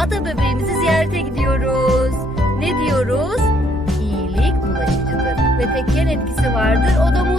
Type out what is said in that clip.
Ada bebeğimizi ziyarete gidiyoruz. Ne diyoruz? İyilik bulaşıcıdır ve tek yan etkisi vardır. O da